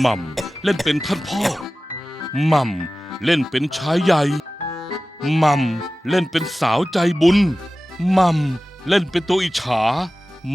หม่ำเล่นเป็นท่านพ่อหม่ำเล่นเป็นชายใหญ่หม่ำเล่นเป็นสาวใจบุญหม่ำเล่นเป็นตัวอิจฉา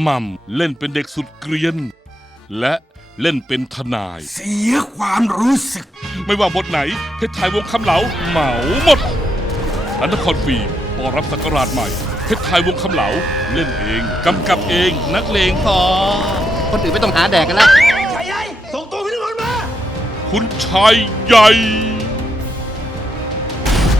หม่ำเล่นเป็นเด็กสุดเกรียน และเล่นเป็นทนาย เสียความรู้สึก ไม่ว่าบทไหนเพชรไทยวงคำเหลาเหมาหมดอันนครฟิล์มปอรับสักราชใหม่เพชรไทยวงคำเหลาเล่นเอง กำกับเองนักเลงต่อคนอื่นไม่ต้องหาแดกกันแล้วุณชายใหญ่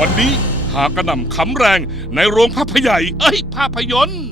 วันนี้หากระหน่ำขำแรงในโรงภาพยนตร์เอ้ย ภาพยนตร์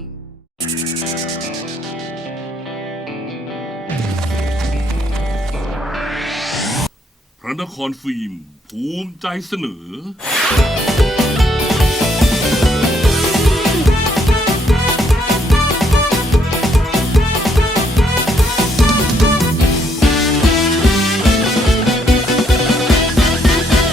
พระนครฟิล์ม ภูมิใจเสนอ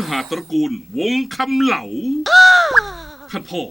ฤหาสน์ตระกูลวงคำเหลา ท่านพ่อ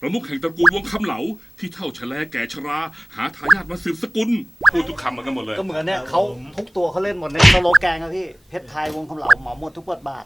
ประมุขแห่งตระกูลวงคำเหลา ที่เท่าชะแลแก่ชรา หาทายาทมาสืบสกุล พูดทุกคำมันกันหมดเลย ก็เหมือนเนี่ยเขาทุกตัวเขาเล่นหมดในสโลแกนครับพี่เพชรไทยวงคำเหลาเหมาหมดทุกบทบาท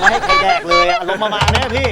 ไม่ให้ใครแดกเลยอะอารมณ์ประมาณเนี้ยพี่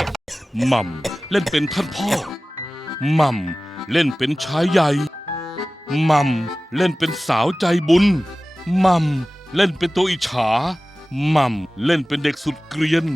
หม่ำเล่นเป็นท่านพ่อ หม่ำเล่นเป็นชายใหญ่ หม่ำเล่นเป็นสาวใจบุญ หม่ำเล่นเป็นตัวอิจฉา หม่ำเล่นเป็นเด็กสุดเกรียน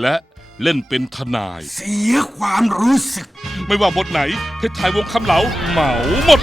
และเล่นเป็นทนาย เสียความรู้สึก ไม่ว่าบทไหนเพชรไทยวงคำเหลาเหมาหมด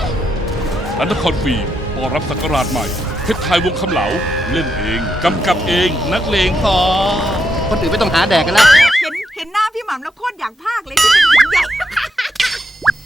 อันนครฟิล์มปอรับสักราชใหม่ เพชรไทยวงคำเหลาเล่นเองกำกับเองนักเลงต่อคนอื่นไม่ต้องหาแดกกันแล้ว เห็นเห็นหน้าพี่หม่ำแล้วโคตรอยากพากเลยที่เป็นหญิงใหญ่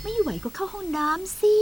ไม่ไหวก็เข้าห้องน้ำสิ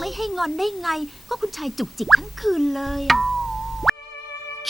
ไม่ให้งอนได้ไง ก็คุณชายจุกจิกทั้งคืนเลยอะ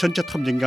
ฉันจะทำยังไง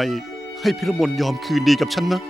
ให้พิรมนยอมคืนดีกับฉันนะ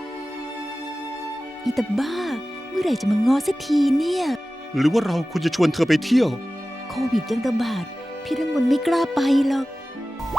อีตาบ้า เมื่อไหร่จะมางอสักทีเนี่ย หรือว่าเราควรจะชวนเธอไปเที่ยว โควิดยังระบาดพี่น้ำมนต์ไม่กล้าไปหรอก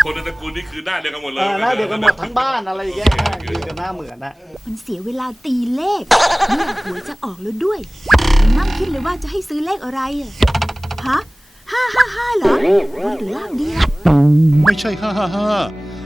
คนในตระกูลนี่คือหน้าเดียวกันหมดเลเอยอหน้าเดียวกันหมดทั้งบ้านอะไรอย่างเงี้ยคือกันหน้าเหมือนนะมันเสียเวลาตีเลขเนี่ยหวยจะออกแล้วด้วยนั่งคิดเลยว่าจะให้ซื้อเลขอะไรอะฮะห้าห้าห้าเหรอบนหรือล่างดีล่ะไม่ใช่ห้าห้าห้า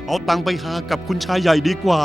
เอาตังไปหากับคุณชายใหญ่ดีกว่า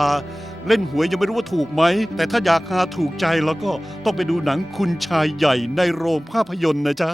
เล่นหวยยังไม่รู้ว่าถูกไหม แต่ถ้าอยากหาถูกใจแล้วก็ต้องไปดูหนังคุณชายใหญ่ในโรงภาพยนตร์นะจ๊ะ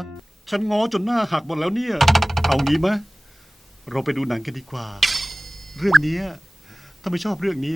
ฉันง้อจนหน้าหักหมดแล้วเนี่ย เอางี้ไหมเราไปดูหนังกันดีกว่า เรื่องนี้ถ้าไม่ชอบเรื่องนี้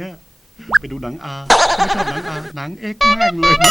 ไปดูหนังอาไม่ชอบหนังอาหนังเอ็กแม่งเลยไหม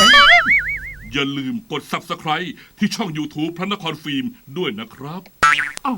อย่าลืมกด Subscribe ที่ช่อง YouTube พระนครฟิล์มด้วยนะครับ อ๋อ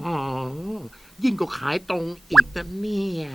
ยิ่งก็ขายตรงอีกนะเนี่ย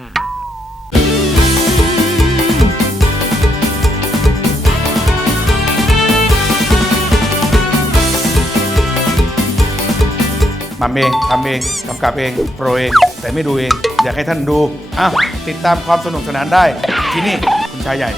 มาเองทำเองกำกับเองโปรเอง แต่ไม่ดูเอง อยากให้ท่านดู อ้าว ติดตามความสนุกสนานได้ ที่นี่ คุณชายใหญ่